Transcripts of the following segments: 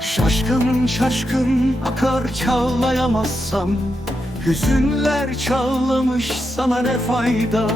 şaşkın akar çağlayamazsam Hüzünler çağlamış sana ne fayda?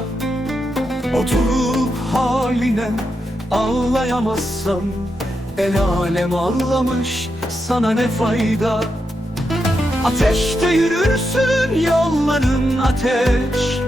Oturup haline ağlayamazsam El alem ağlamış sana ne fayda? Ateşte yürürsün yolların ateş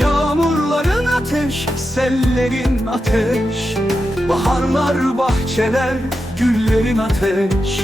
Yağmurların ateş, sellerin ateş Baharlar, bahçeler, güllerin ateş.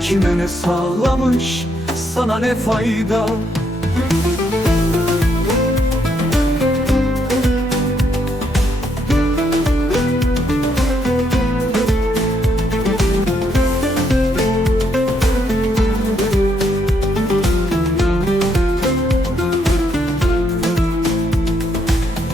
Kime ne sağlamış, sana ne fayda?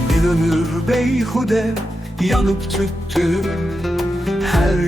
Bir beyhude yanıp tüttüm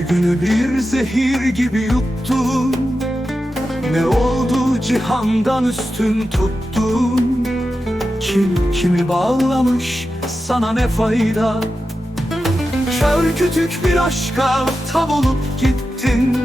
günü bir zehir gibi yuttum Ne oldu cihandan üstün tuttum Kim kimi bağlamış sana ne fayda? Kör kütük bir aşka tav olup gittin.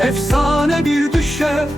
Efsane bir düşe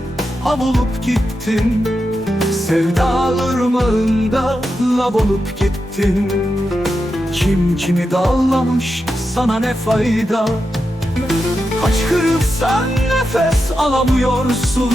av olup gittin. Sevda ırmağında lav olup gittin. Kim kimi dallamış sana ne fayda Kaçkırırsan nefes alamıyorsun.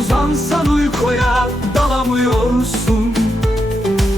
Uzansan uykuya dalamıyorsun.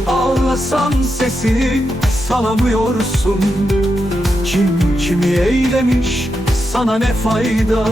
Ağlasan sesini salamıyorsun. Kim kimi eylemiş sana ne fayda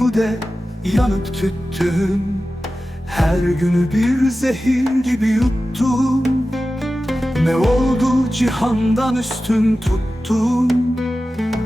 beyhude yanıp tüttüm. Her günü bir zehir gibi yuttum. Ne oldu cihandan üstün tuttum.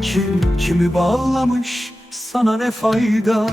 Kim kimi bağlamış sana ne fayda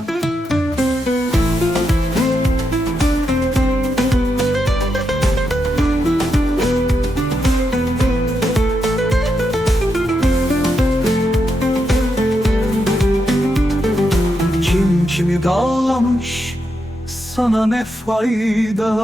Dağlamış sana ne fayda